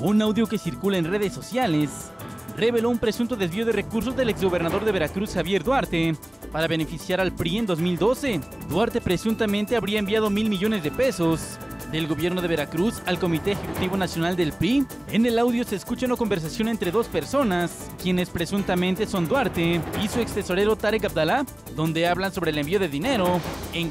Un audio que circula en redes sociales reveló un presunto desvío de recursos del exgobernador de Veracruz Javier Duarte para beneficiar al PRI en 2012. Duarte presuntamente habría enviado mil millones de pesos del gobierno de Veracruz al Comité Ejecutivo Nacional del PRI. En el audio se escucha una conversación entre dos personas, quienes presuntamente son Duarte y su ex tesorero Tarek Abdalá, donde hablan sobre el envío de dinero en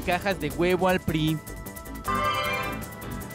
cajas de huevo al PRI.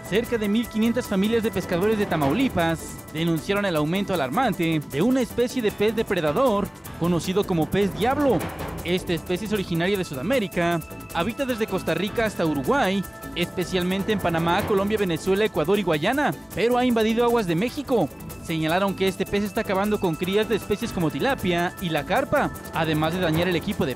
Cerca de 1.500 familias de pescadores de Tamaulipas denunciaron el aumento alarmante de una especie de pez depredador conocido como pez diablo. Esta especie es originaria de Sudamérica, habita desde Costa Rica hasta Uruguay, especialmente en Panamá, Colombia, Venezuela, Ecuador y Guayana, pero ha invadido aguas de México. Señalaron que este pez está acabando con crías de especies como tilapia y la carpa, además de dañar el equipo de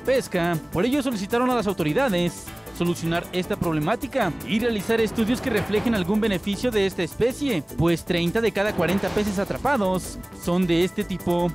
pesca. Por ello solicitaron a las autoridades solucionar esta problemática y realizar estudios que reflejen algún beneficio de esta especie, pues 30 de cada 40 peces atrapados son de este tipo.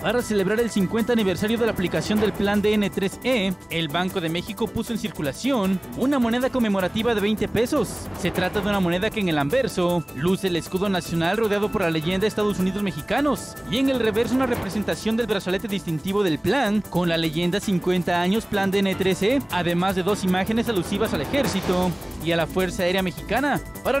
Para celebrar el 50 aniversario de la aplicación del plan DN3E, el Banco de México puso en circulación una moneda conmemorativa de 20 pesos. Se trata de una moneda que en el anverso luce el escudo nacional rodeado por la leyenda Estados Unidos mexicanos y en el reverso una representación del brazalete distintivo del plan con la leyenda 50 años plan DN3E, además de dos imágenes alusivas al ejército y a la Fuerza Aérea Mexicana para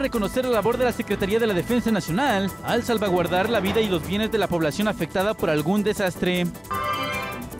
reconocer la labor de la Secretaría de la Defensa Nacional al salvaguardar la vida y los bienes de la población afectada por algún desastre.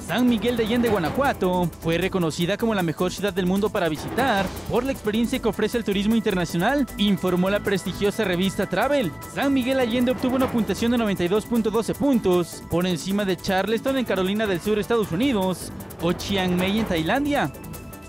San Miguel de Allende, Guanajuato, fue reconocida como la mejor ciudad del mundo para visitar por la experiencia que ofrece el turismo internacional, informó la prestigiosa revista Travel. San Miguel Allende obtuvo una puntuación de 92.12 puntos, por encima de Charleston en Carolina del Sur, Estados Unidos, o Chiang Mai en Tailandia.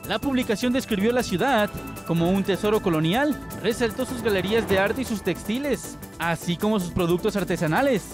La publicación describió la ciudad como un tesoro colonial, resaltó sus galerías de arte y sus textiles, así como sus productos artesanales.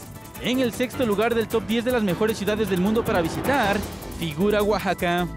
En el sexto lugar del top 10 de las mejores ciudades del mundo para visitar, figura Oaxaca.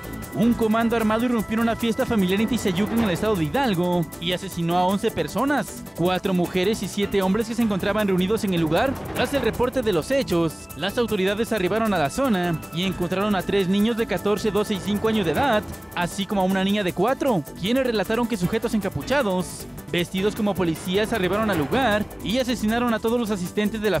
Un comando armado irrumpió en una fiesta familiar en Tizayuca en el estado de Hidalgo y asesinó a 11 personas, cuatro mujeres y siete hombres que se encontraban reunidos en el lugar. Tras el reporte de los hechos, las autoridades arribaron a la zona y encontraron a tres niños de 14, 12 y 5 años de edad, así como a una niña de 4, quienes relataron que sujetos encapuchados, vestidos como policías, arribaron al lugar y asesinaron a todos los asistentes de la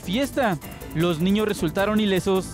fiesta. Los niños resultaron ilesos.